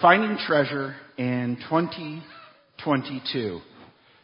Finding Treasure in 2022.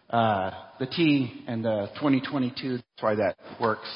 Uh, the T and the 2022, that's why that works.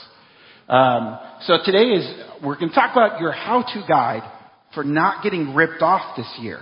Um, so today is, we're going to talk about your how-to guide for not getting ripped off this year.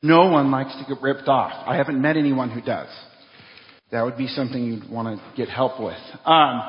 No one likes to get ripped off. I haven't met anyone who does. That would be something you'd want to get help with. Um,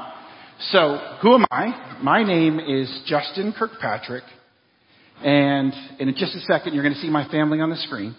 so, who am I? My name is Justin Kirkpatrick, and in just a second, you're going to see my family on the screen,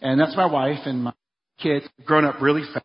and that's my wife and my kids. Grown up really fast.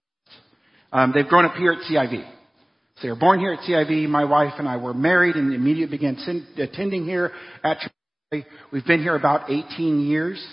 Um, they've grown up here at CIV. So they were born here at CIV. My wife and I were married and immediately began attending here at. We've been here about 18 years.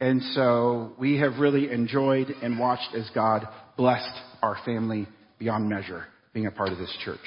And so we have really enjoyed and watched as God blessed our family beyond measure being a part of this church.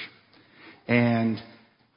And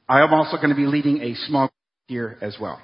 I am also going to be leading a small here as well.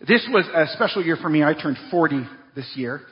This was a special year for me. I turned 40 this year.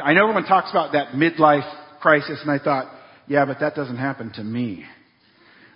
I know everyone talks about that midlife crisis and I thought, yeah, but that doesn't happen to me.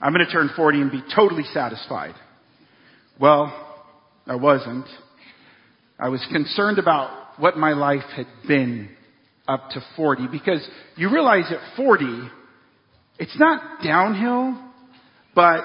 I'm going to turn 40 and be totally satisfied. Well, I wasn't. I was concerned about what my life had been up to 40 because you realize at 40, it's not downhill, but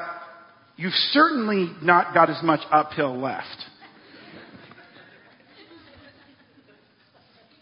you've certainly not got as much uphill left.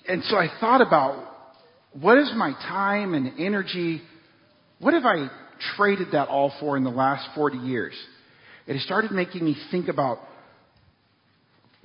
And so I thought about what is my time and energy? What have I traded that all for in the last 40 years? It started making me think about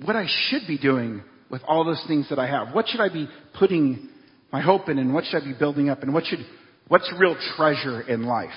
what I should be doing with all those things that I have? What should I be putting my hope in and what should I be building up and what should, what's real treasure in life?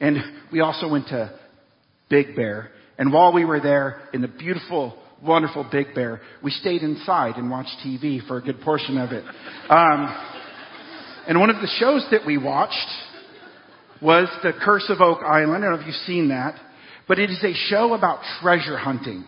And we also went to Big Bear and while we were there in the beautiful, wonderful Big Bear, we stayed inside and watched TV for a good portion of it. Um, and one of the shows that we watched was The Curse of Oak Island. I don't know if you've seen that, but it is a show about treasure hunting.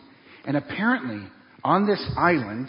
And apparently, on this island,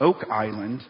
Oak Island,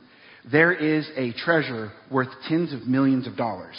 there is a treasure worth tens of millions of dollars.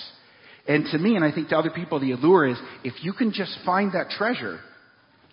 And to me, and I think to other people, the allure is if you can just find that treasure,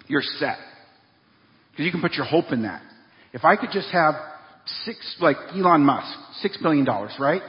you're set. Because you can put your hope in that. If I could just have six, like Elon Musk, six billion dollars, right?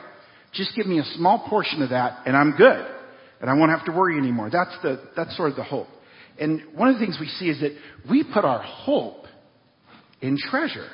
Just give me a small portion of that and I'm good. And I won't have to worry anymore. That's the, that's sort of the hope. And one of the things we see is that we put our hope in treasure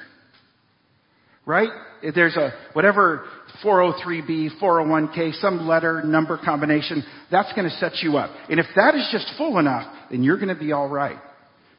right? There's a whatever 403b, 401k, some letter, number combination, that's going to set you up. And if that is just full enough, then you're going to be all right.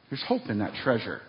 There's hope in that treasure.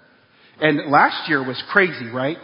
And last year was crazy, right?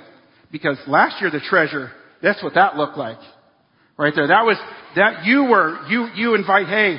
Because last year the treasure, that's what that looked like. Right there. That was, that you were, you, you invite, hey,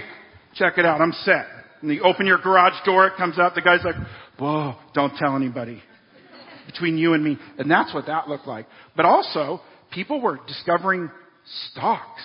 check it out, I'm set. And you open your garage door, it comes out, the guy's like, whoa, don't tell anybody between you and me. And that's what that looked like. But also, people were discovering stocks.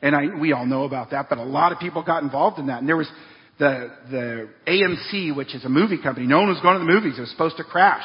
And I, we all know about that, but a lot of people got involved in that. And there was the, the AMC, which is a movie company. No one was going to the movies. It was supposed to crash.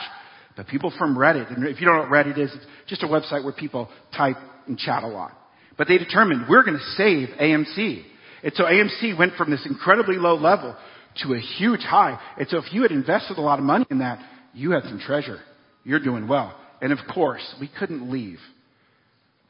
But people from Reddit, and if you don't know what Reddit is, it's just a website where people type and chat a lot. But they determined we're going to save AMC. And so AMC went from this incredibly low level to a huge high. And so if you had invested a lot of money in that, you had some treasure. You're doing well. And of course, we couldn't leave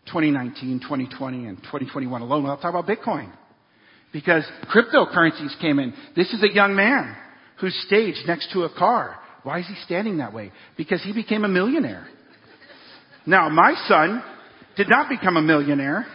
2019, 2020, and 2021 alone I'll talk about Bitcoin. Because cryptocurrencies came in. This is a young man who's staged next to a car. Why is he standing that way? Because he became a millionaire. Now, my son did not become a millionaire,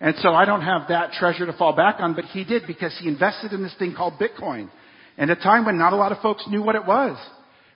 and so I don't have that treasure to fall back on, but he did because he invested in this thing called Bitcoin. At a time when not a lot of folks knew what it was.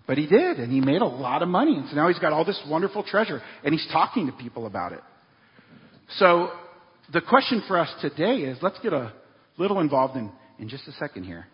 But he did, and he made a lot of money. And so now he's got all this wonderful treasure, and he's talking to people about it. So the question for us today is let's get a little involved in, in just a second here.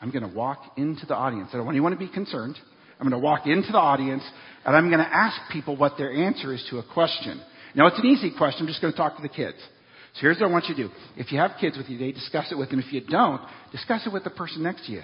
I'm going to walk into the audience. I don't want anyone to be concerned. I'm going to walk into the audience, and I'm going to ask people what their answer is to a question. Now, it's an easy question. I'm just going to talk to the kids. So here's what I want you to do. If you have kids with you today, discuss it with them. If you don't, discuss it with the person next to you.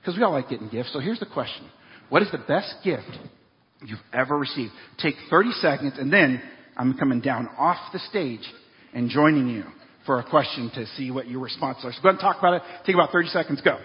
Because we all like getting gifts. So here's the question. What is the best gift you've ever received? Take 30 seconds and then I'm coming down off the stage and joining you for a question to see what your response is. So go ahead and talk about it. Take about 30 seconds. Go.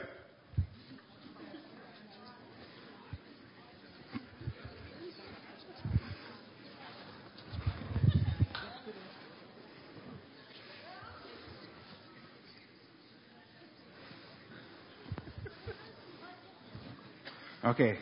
Okay.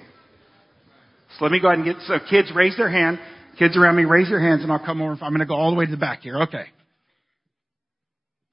So let me go ahead and get, so kids raise their hand Kids around me, raise your hands and I'll come over. I'm going to go all the way to the back here. Okay.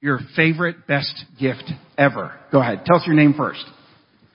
Your favorite, best gift ever. Go ahead. Tell us your name first.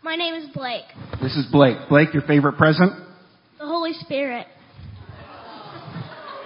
My name is Blake. This is Blake. Blake, your favorite present? The Holy Spirit.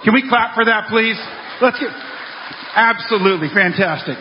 Can we clap for that, please? Let's get, absolutely fantastic.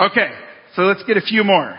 Okay, so let's get a few more.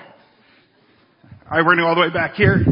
are I running all the way back here.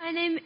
My name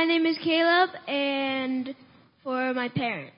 my name is Caleb and for my parents.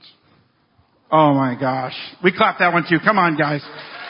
Oh my gosh. We clap that one too. Come on guys.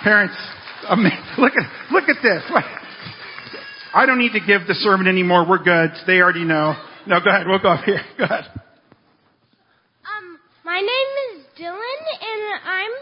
Parents, look at, look at this. I don't need to give the sermon anymore. We're good. They already know. No, go ahead. We'll go up here. Go ahead. Um, my name is Dylan and I'm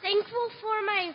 thankful for my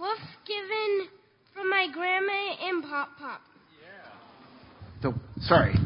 wolf given from my grandma and Pop Pop. Yeah. The, sorry,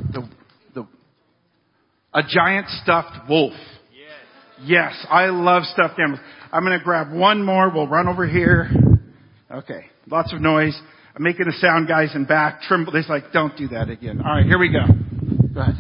a giant stuffed wolf. Yes. Yes, I love stuffed animals. I'm gonna grab one more. We'll run over here. Okay. Lots of noise. I'm making a sound, guys, in back. Trimble. They're like, don't do that again. All right, here we go. Go ahead.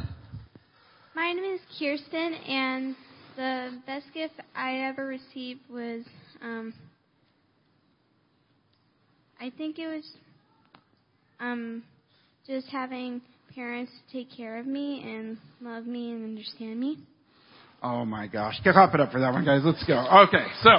My name is Kirsten, and the best gift I ever received was, um, I think it was, um, just having parents to take care of me and love me and understand me. Oh my gosh. Get hop it up for that one, guys. Let's go. Okay, so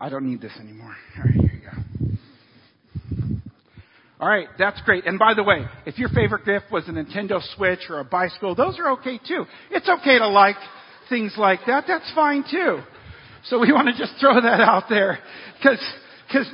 I don't need this anymore. All right, here you go. All right, that's great. And by the way, if your favorite gift was a Nintendo Switch or a bicycle, those are okay too. It's okay to like things like that. That's fine too. So we want to just throw that out there because because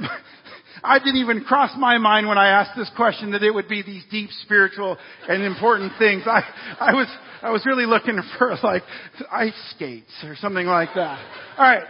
I didn't even cross my mind when I asked this question that it would be these deep spiritual and important things. I I was I was really looking for like ice skates or something like that. All right.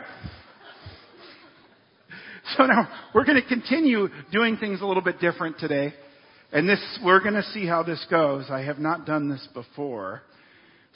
So now we're going to continue doing things a little bit different today. And this, we're going to see how this goes. I have not done this before.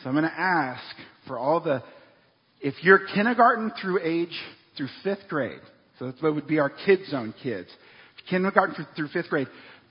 So I'm going to ask for all the, if you're kindergarten through age, through fifth grade, so that would be our kids zone kids, kindergarten through fifth grade,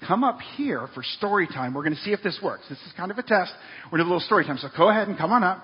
come up here for story time. We're going to see if this works. This is kind of a test. We're going to do a little story time. So go ahead and come on up.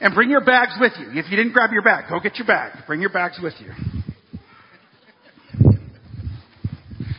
And bring your bags with you. If you didn't grab your bag, go get your bag. Bring your bags with you.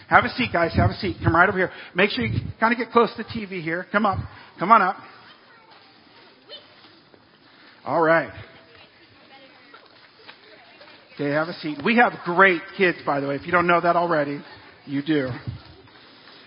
Have a seat, guys. Have a seat. Come right over here. Make sure you kind of get close to the TV here. Come up. Come on up. All right. Okay, have a seat. We have great kids, by the way. If you don't know that already, you do.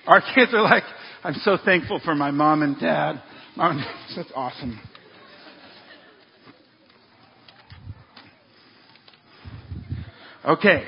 Our kids are like, I'm so thankful for my mom and dad. Mom, that's awesome. Okay.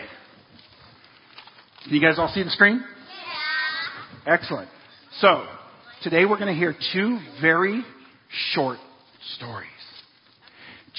Can you guys all see the screen? Yeah. Excellent. So, today we're going to hear two very short stories.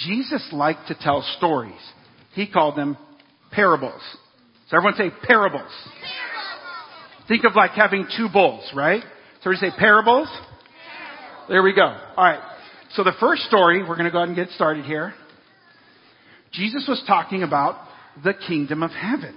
Jesus liked to tell stories. He called them parables. So everyone say parables. parables. Think of like having two bowls, right? So we say parables. parables. There we go. All right. So the first story, we're going to go ahead and get started here. Jesus was talking about the kingdom of heaven.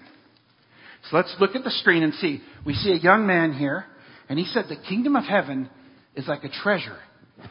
So let's look at the screen and see. We see a young man here, and he said the kingdom of heaven is like a treasure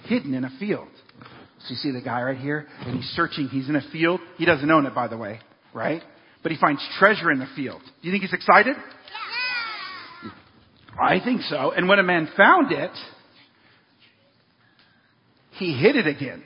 hidden in a field. So you see the guy right here, and he's searching. He's in a field. He doesn't own it, by the way, right? But he finds treasure in the field. Do you think he's excited? Yeah. I think so. And when a man found it, he hid it again.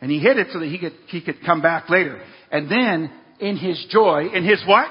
And he hid it so that he could, he could come back later. And then, in his joy, in his what?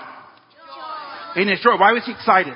Joy. in his joy. Why was he excited?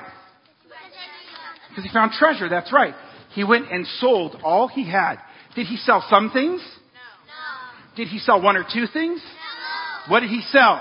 Because he found treasure. That's right. He went and sold all he had. Did he sell some things? No. Did he sell one or two things? No. What did he sell?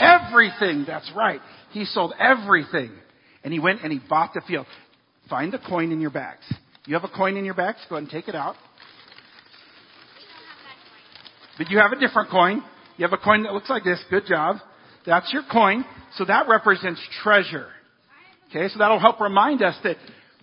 Everything. everything. That's right. He sold everything. And he went and he bought the field. Find the coin in your bags. You have a coin in your bags? Go ahead and take it out. But you have a different coin. You have a coin that looks like this. Good job. That's your coin. So that represents treasure. Okay, so that'll help remind us that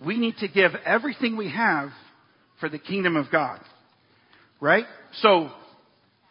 we need to give everything we have for the kingdom of God. Right? So,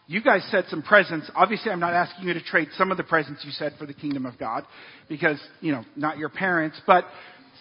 you guys said some presents. Obviously, I'm not asking you to trade some of the presents you said for the kingdom of God because, you know, not your parents, but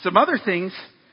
some other things,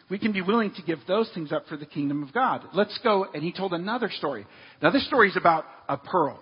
we can be willing to give those things up for the kingdom of God. Let's go, and he told another story. Now, this story is about a pearl.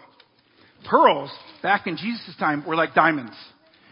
Pearls, back in Jesus' time, were like diamonds.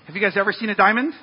Have you guys ever seen a diamond?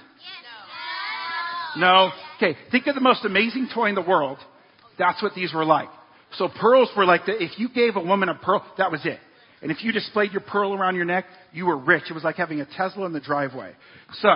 No? Okay, think of the most amazing toy in the world. That's what these were like. So pearls were like the, if you gave a woman a pearl, that was it. And if you displayed your pearl around your neck, you were rich. It was like having a Tesla in the driveway. So,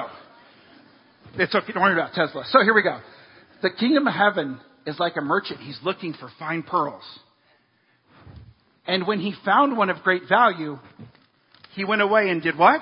it's okay, don't worry about Tesla. So here we go. The kingdom of heaven is like a merchant. He's looking for fine pearls. And when he found one of great value, he went away and did what?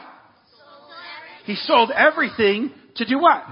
He sold everything to do what?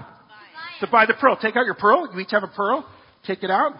To buy the pearl. Take out your pearl. You each have a pearl. Take it out.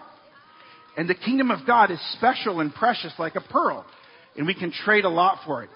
And the kingdom of God is special and precious like a pearl and we can trade a lot for it.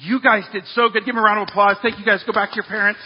You guys did so good. Give them a round of applause. Thank you guys. Go back to your parents.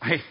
I,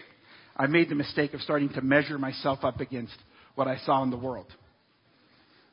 I made the mistake of starting to measure myself up against what I saw in the world.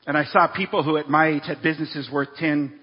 And I saw people who at my age had businesses worth 10,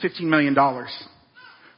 15 million dollars,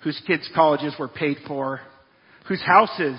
whose kids' colleges were paid for, whose houses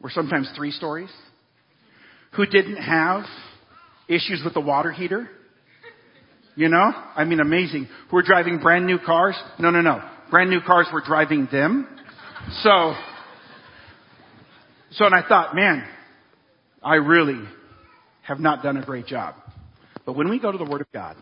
were sometimes three stories, who didn't have issues with the water heater. You know? I mean, amazing. Who were driving brand new cars. No, no, no. Brand new cars were driving them. So, so and I thought, man, I really have not done a great job. But when we go to the Word of God,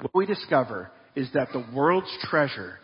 what we discover is that the world's treasure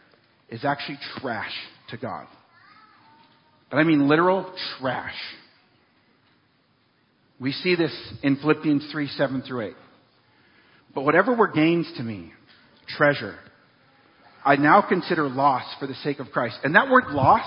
is actually trash to God. And I mean literal trash. We see this in Philippians 3, 7 through 8. But whatever were gains to me, treasure, I now consider loss for the sake of Christ. And that word loss,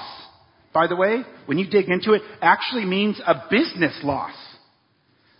by the way, when you dig into it, actually means a business loss.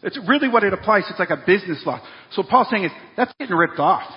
It's really what it applies. It's like a business loss. So Paul's saying is, that's getting ripped off.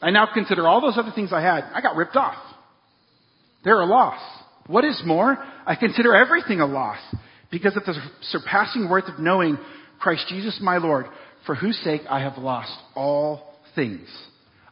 I now consider all those other things I had, I got ripped off. They're a loss. What is more, I consider everything a loss because of the surpassing worth of knowing Christ Jesus my Lord, for whose sake I have lost all things.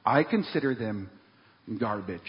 I consider them garbage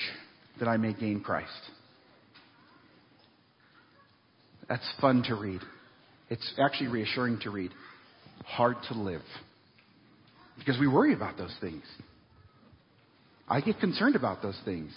that I may gain Christ. That's fun to read. It's actually reassuring to read. Hard to live. Because we worry about those things. I get concerned about those things.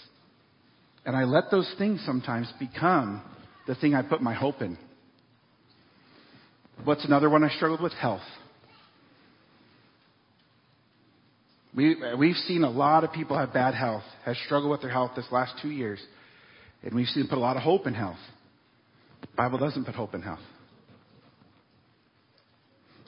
And I let those things sometimes become the thing I put my hope in. What's another one I struggled with? Health. We, we've seen a lot of people have bad health, have struggled with their health this last two years. And we've seen put a lot of hope in health. Bible doesn't put hope in health.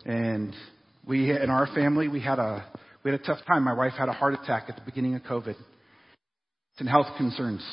And we, in our family, we had a, we had a tough time. My wife had a heart attack at the beginning of COVID. And health concerns.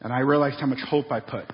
And I realized how much hope I put.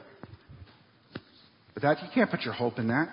But that, you can't put your hope in that.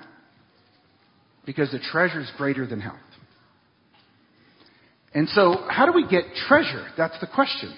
Because the treasure is greater than health. And so, how do we get treasure? That's the question.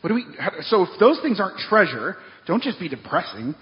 What do we, so if those things aren't treasure, don't just be depressing.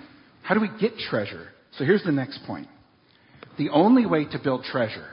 How do we get treasure? So here's the next point. The only way to build treasure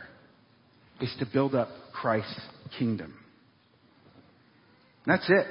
is to build up Christ's kingdom. That's it.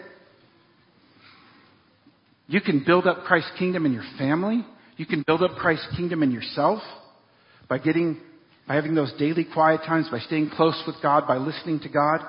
You can build up Christ's kingdom in your family. You can build up Christ's kingdom in yourself by getting, by having those daily quiet times, by staying close with God, by listening to God.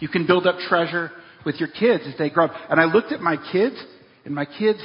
You can build up treasure with your kids as they grow up. And I looked at my kids, and my kids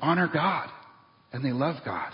honor God, and they love God.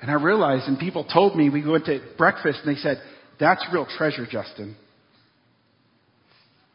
And I realized, and people told me, we went to breakfast and they said, that's real treasure, Justin.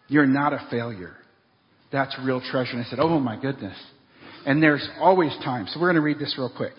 You're not a failure. That's real treasure. And I said, oh my goodness. And there's always time. So we're going to read this real quick.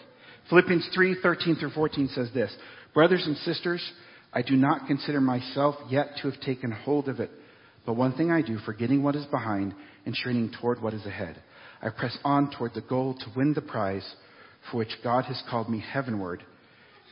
Philippians 3, 13 through 14 says this. Brothers and sisters, I do not consider myself yet to have taken hold of it. But one thing I do, forgetting what is behind and straining toward what is ahead. I press on toward the goal to win the prize for which God has called me heavenward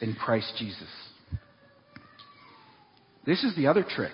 in Christ Jesus. This is the other trick.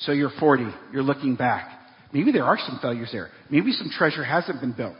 So you're 40, you're looking back. Maybe there are some failures there. Maybe some treasure hasn't been built.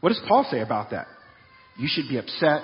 What does Paul say about that? You should be upset.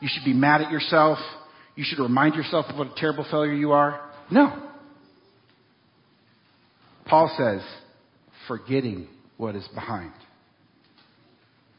You should be mad at yourself. You should remind yourself of what a terrible failure you are. No. Paul says, forgetting what is behind.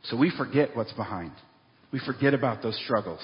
So we forget what's behind. We forget about those struggles.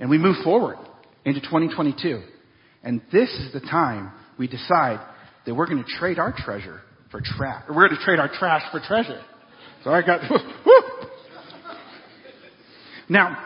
And we move forward into 2022. And this is the time we decide that we're going to trade our treasure for trash. We're going to trade our trash for treasure. So I got, Now,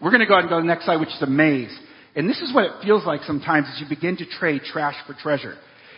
we're going to go ahead and go to the next slide, which is a maze. And this is what it feels like sometimes as you begin to trade trash for treasure.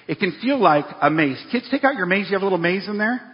It can feel like a maze. Kids, take out your maze. You have a little maze in there?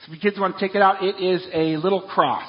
So if you kids want to take it out, it is a little cross.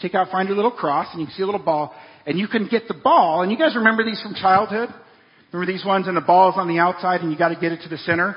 Take out, find your little cross, and you can see a little ball, and you can get the ball. And you guys remember these from childhood? Remember these ones, and the ball's on the outside, and you got to get it to the center.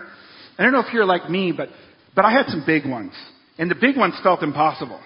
I don't know if you're like me, but but I had some big ones, and the big ones felt impossible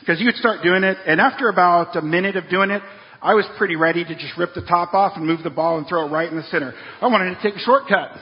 because you would start doing it, and after about a minute of doing it, I was pretty ready to just rip the top off and move the ball and throw it right in the center. I wanted to take a shortcut.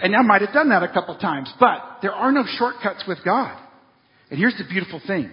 And I might have done that a couple times, but there are no shortcuts with God. And here's the beautiful thing.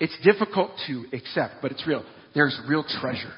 It's difficult to accept, but it's real. There's real treasure.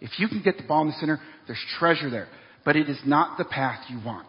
If you can get the ball in the center, there's treasure there. But it is not the path you want.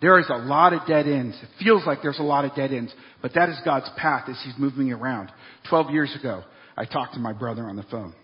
There is a lot of dead ends. It feels like there's a lot of dead ends, but that is God's path as He's moving around. Twelve years ago, I talked to my brother on the phone.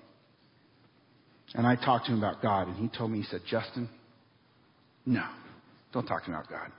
And I talked to him about God, and he told me, he said, Justin, no, don't talk about God.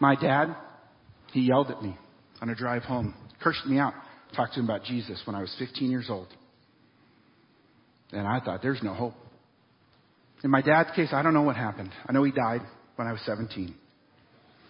My dad, he yelled at me on a drive home, cursed me out, talked to him about Jesus when I was 15 years old. And I thought, there's no hope. In my dad's case, I don't know what happened. I know he died when I was 17.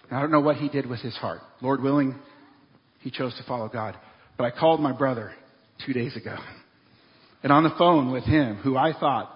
And I don't know what he did with his heart. Lord willing, he chose to follow God. But I called my brother two days ago. And on the phone with him, who I thought,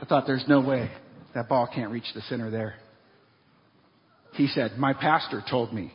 I thought there's no way that ball can't reach the center there. He said, my pastor told me.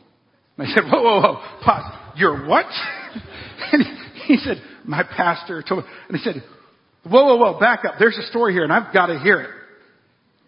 And I said, whoa, whoa, whoa, pause. You're what? and he said, my pastor told me. And he said, whoa, whoa, whoa, back up. There's a story here and I've got to hear it.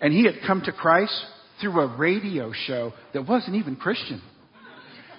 And he had come to Christ through a radio show that wasn't even Christian.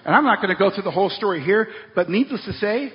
And I'm not going to go through the whole story here, but needless to say,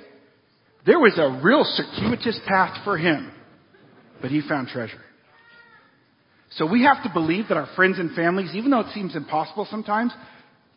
there was a real circuitous path for him. But he found treasure. So we have to believe that our friends and families, even though it seems impossible sometimes,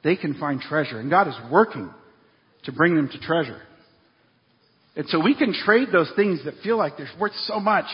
they can find treasure. And God is working to bring them to treasure. And so we can trade those things that feel like they're worth so much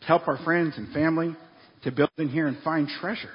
to help our friends and family to build in here and find treasure.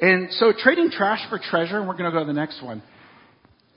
And so trading trash for treasure, and we're going to go to the next one,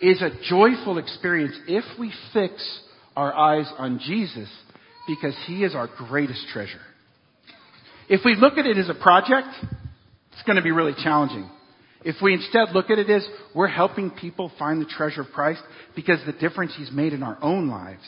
is a joyful experience if we fix our eyes on Jesus because he is our greatest treasure. If we look at it as a project, it's going to be really challenging. If we instead look at it as we're helping people find the treasure of Christ because the difference he's made in our own lives,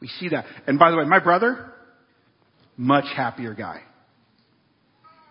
we see that. And by the way, my brother, much happier guy.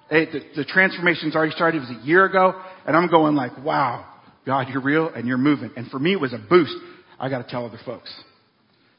Hey, the, the transformation's already started. It was a year ago, and I'm going like, wow, God, you're real and you're moving. And for me, it was a boost. I got to tell other folks.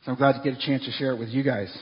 So I'm glad to get a chance to share it with you guys.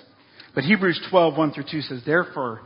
But Hebrews 12, 1 through 2 says, therefore,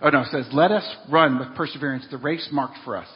oh no, it says, let us run with perseverance the race marked for us,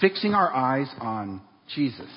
fixing our eyes on Jesus,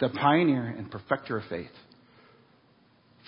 the pioneer and perfecter of faith.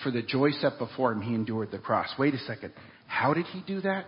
For the joy set before him, he endured the cross. Wait a second. How did he do that?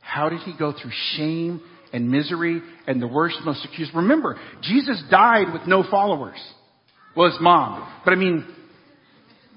How did he go through shame and misery and the worst, most accused? Remember, Jesus died with no followers. Well, his mom. But I mean,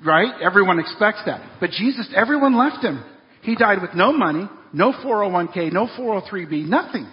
right? Everyone expects that. But Jesus, everyone left him. He died with no money, no 401k, no 403b, nothing.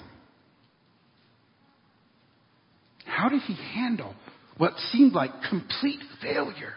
How did he handle what seemed like complete failure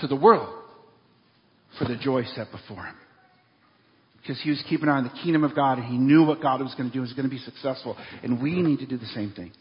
to the world for the joy set before him? because he was keeping an eye on the kingdom of God and he knew what God was going to do He was going to be successful. And we need to do the same thing.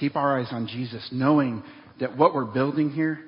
Keep our eyes on Jesus, knowing that what we're building here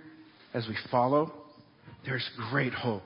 as we follow, there's great hope.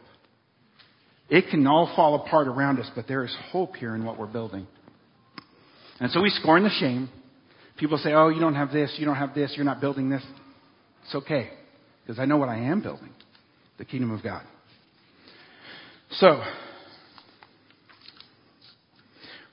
It can all fall apart around us, but there is hope here in what we're building. And so we scorn the shame. People say, oh, you don't have this, you don't have this, you're not building this. It's okay, because I know what I am building the kingdom of God. So,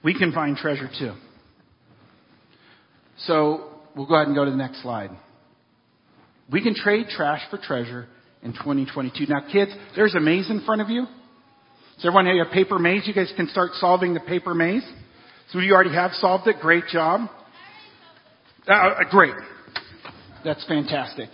we can find treasure too. So we'll go ahead and go to the next slide. We can trade trash for treasure in 2022. Now, kids, there's a maze in front of you. Does everyone have a paper maze? You guys can start solving the paper maze. So you already have solved it. Great job. Uh, uh great. That's fantastic.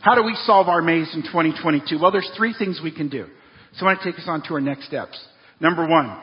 How do we solve our maze in 2022? Well, there's three things we can do. So I want to take us on to our next steps. Number one,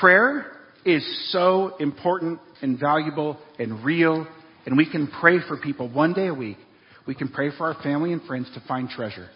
prayer is so important and valuable and real, and we can pray for people one day a week. We can pray for our family and friends to find treasure.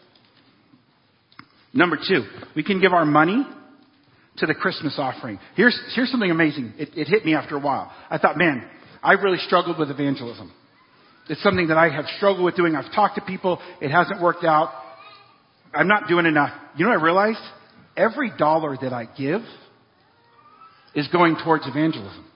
Number two, we can give our money to the Christmas offering. Here's, here's something amazing. It, it hit me after a while. I thought, man, I really struggled with evangelism. It's something that I have struggled with doing. I've talked to people. It hasn't worked out. I'm not doing enough. You know what I realized? Every dollar that I give is going towards evangelism.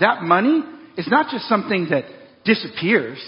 That money is not just something that disappears.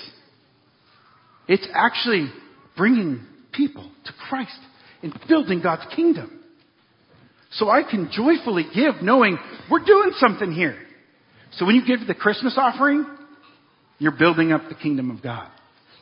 It's actually bringing people to Christ and building God's kingdom. So I can joyfully give knowing we're doing something here. So when you give the Christmas offering, you're building up the kingdom of God.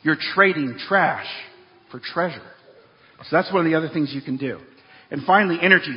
You're trading trash for treasure. So that's one of the other things you can do. And finally, energy.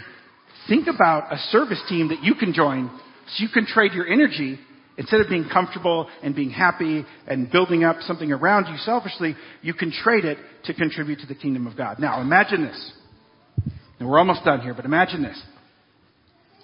Think about a service team that you can join so you can trade your energy instead of being comfortable and being happy and building up something around you selfishly, you can trade it to contribute to the kingdom of God. Now imagine this. And we're almost done here, but imagine this.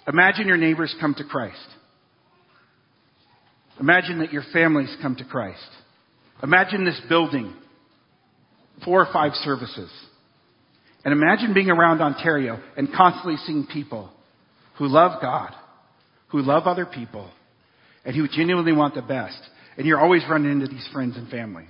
Imagine your neighbors come to Christ. Imagine that your families come to Christ. Imagine this building, four or five services. And imagine being around Ontario and constantly seeing people who love God, who love other people, and who genuinely want the best. And you're always running into these friends and family.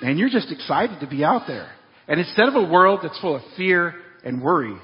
And you're just excited to be out there. And instead of a world that's full of fear and worry,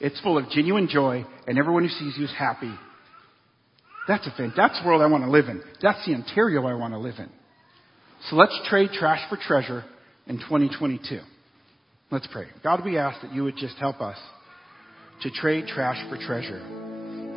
it's full of genuine joy, and everyone who sees you is happy that's a fan. That's the world I want to live in. That's the Ontario I want to live in. So let's trade trash for treasure in 2022. Let's pray. God, we ask that you would just help us to trade trash for treasure.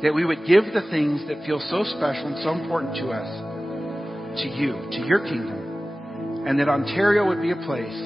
That we would give the things that feel so special and so important to us to you, to your kingdom. And that Ontario would be a place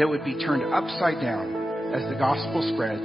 that would be turned upside down as the gospel spreads.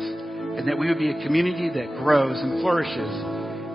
And that we would be a community that grows and flourishes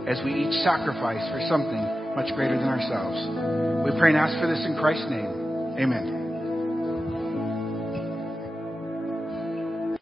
as we each sacrifice for something much greater than ourselves. We pray and ask for this in Christ's name. Amen.